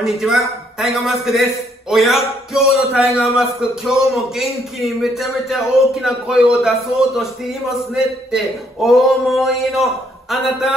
こんにちは、タイガーマスクです。おや、今日のタイガーマスク、今日も元気にめちゃめちゃ大きな声を出そうとしていますねって、思いのあなた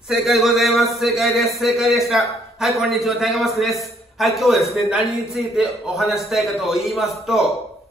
正解ございます。正解です。正解でした。はい、こんにちは、タイガーマスクです。はい、今日はですね、何についてお話したいかと言いますと、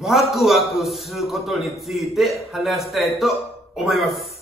ワクワクすることについて話したいと思います。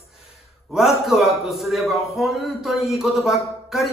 ワクワクすれば本当にいいことばっかり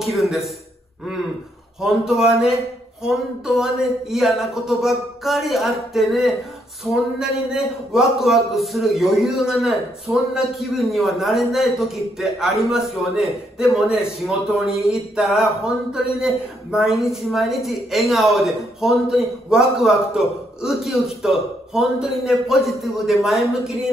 起きるんです。うん。本当はね、本当はね、嫌なことばっかりあってね、そんなにね、ワクワクする余裕がない、そんな気分にはなれない時ってありますよね。でもね、仕事に行ったら、本当にね、毎日毎日笑顔で、本当にワクワクとウキウキと、本当にね、ポジティブで前向きに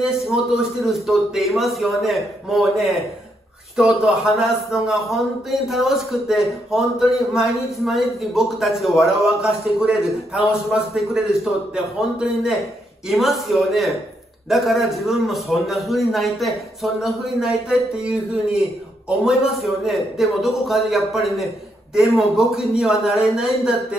ね、仕事をしてる人っていますよね。もうね、人と話すのが本当に楽しくて、本当に毎日毎日僕たちを笑わかしてくれる、楽しませてくれる人って本当にね、いますよね。だから自分もそんな風になりたい、そんな風になりたいっていう風に思いますよね。でもどこかでやっぱりね、でも僕にはなれないんだって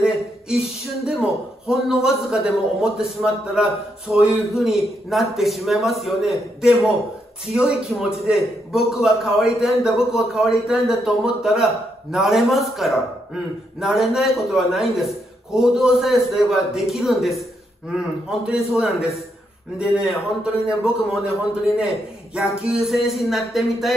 ね、一瞬でも、ほんのわずかでも思ってしまったら、そういう風になってしまいますよね。でも、強い気持ちで、僕は変わりたいんだ、僕は変わりたいんだと思ったら、なれますから。うん。なれないことはないんです。行動さえすればできるんです。うん。本当にそうなんです。でね、本当にね、僕もね、本当にね、野球選手になってみた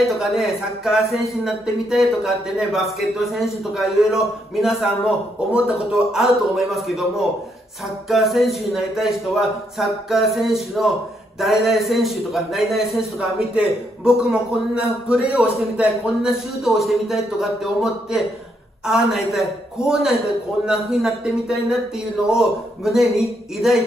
いとかね、サッカー選手になってみたいとかってね、バスケット選手とかいろいろ皆さんも思ったことあると思いますけども、サッカー選手になりたい人は、サッカー選手の誰々選手とか何々選手とか見て、僕もこんなプレーをしてみたい、こんなシュートをしてみたいとかって思って、ああなりたい、こうなりたい、こんな風になってみたいなっていうのを胸に抱い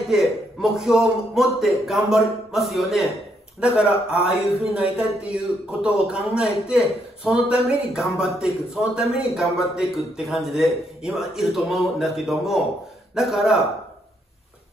て、目標を持って頑張りますよね。だから、ああいう風になりたいっていうことを考えて、そのために頑張っていく、そのために頑張っていくって感じで、今いると思うんだけども、だから、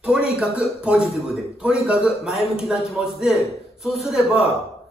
とにかくポジティブで、とにかく前向きな気持ちで、そうすれば、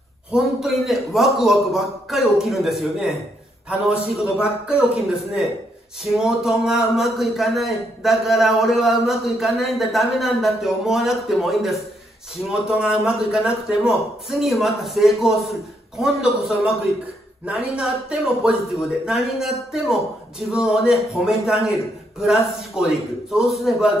本当にね、ワクワクばっかり起きるんですよね。楽しいことばっかり起きるんですね。仕事がうまくいかない。だから俺はうまくいかないんだ、ダメなんだって思わなくてもいいんです。仕事がうまくいかなくても、次また成功する。今度こそうまくいく。何があってもポジティブで、何があっても自分をね、褒めてあげる。プラス思考でいく。そうすれば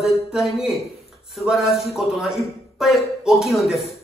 絶対に素晴らしいことがいっぱい起きるんです。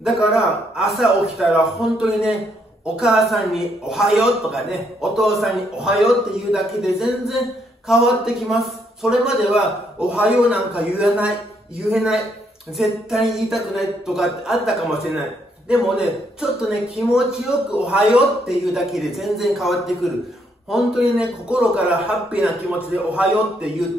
だから朝起きたら本当にね、お母さんにおはようとかね、お父さんにおはようって言うだけで全然変わってきます。それまではおはようなんか言えない、言えない、絶対言いたくないとかってあったかもしれない。でもね、ちょっとね、気持ちよくおはようっていうだけで全然変わってくる。本当にね、心からハッピーな気持ちでおはようって言っ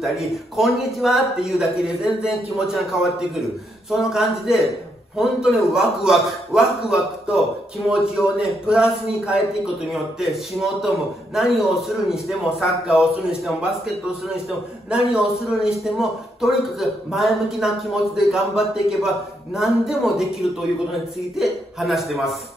たり、こんにちはって言うだけで全然気持ちが変わってくる。その感じで、本当にワクワク、ワクワクと気持ちをね、プラスに変えていくことによって、仕事も何をするにしても、サッカーをするにしても、バスケットをするにしても、何をするにしても、とにかく前向きな気持ちで頑張っていけば、何でもできるということについて話してます。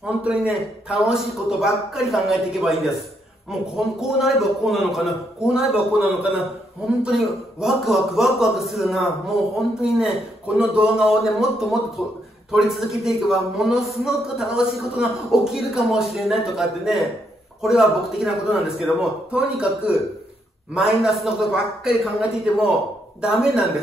本当にね、楽しいことばっかり考えていけばいいんです。もうここうなればこうなのかな、こうなればこうなのかな、本当にワクワクワクワクするな、もう本当にね、この動画をね、もっともっと撮り続けていけば、ものすごく楽しいことが起きるかもしれないとかってね、これは僕的なことなんですけども、とにかくマイナスのことばっかり考えていてもダメなんで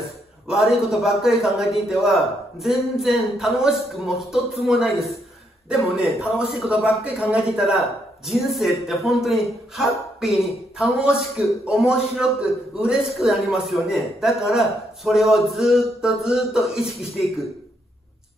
す。悪いことばっかり考えていては、全然楽しくも一つもないです。でもね、楽しいことばっかり考えていたら、人生って本当にハッピーに楽しく面白く嬉しくなりますよね。だからそれをずっとずっと意識していく。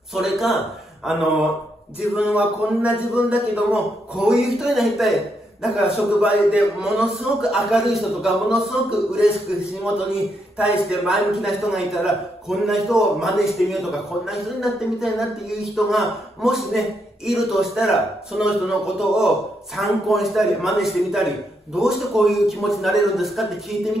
それか、あの、自分はこんな自分だけども、こういう人になりたい。だから職場でものすごく明るい人とか、ものすごく嬉しく仕事に対して前向きな人がいたら、こんな人を真似してみようとか、こんな人になってみたいなっていう人が、もしね、いるとしたら、その人のことを参考にしたり、真似してみたり、どうしてこういう気持ちになれるんですかって聞いてみ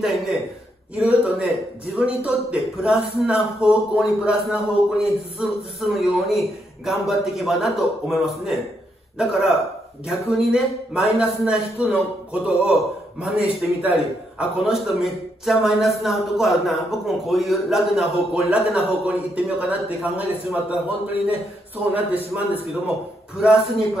たりね、いろいろとね、自分にとってプラスな方向に、プラスな方向に進むように頑張っていけばなと思いますね。だから逆にね、マイナスな人のことを真似してみたり、あ、この人めっちゃマイナスな男はな、僕もこういう楽な方向に、楽な方向に行ってみようかなって考えてしまったら、本当にね、そうなってしまうんですけども、プラスにプ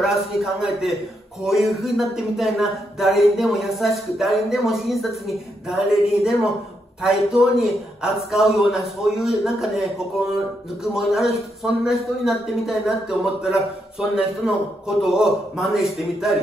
ラスに考えて、こういう風になってみたいな、誰にでも優しく、誰にでも親切に、誰にでも対等に扱うような、そういうなんかね、心のぬくもりのある人、そんな人になってみたいなって思ったら、そんな人のことを真似してみたり。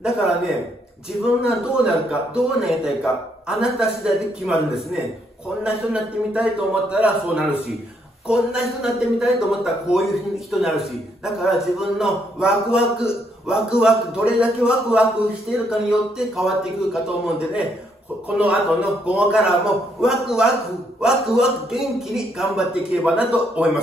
だからね、自分がどうなるか、どうなりたいか、あなた次第で決まるんですね。こんな人になってみたいと思ったらそうなるし、こんな人になってみたいと思ったらこういう人になるし、だから自分のワクワク、ワクワク、どれだけワクワクしているかによって変わっていくかと思うんでね、この後の午後からもワクワク、ワクワク元気に頑張っていければなと思いま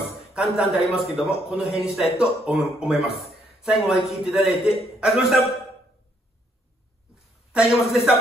す。簡単でありますけども、この辺にしたいと思います。最後まで聞いていただいてありがとうございました。タイガーマスでした。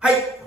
はい。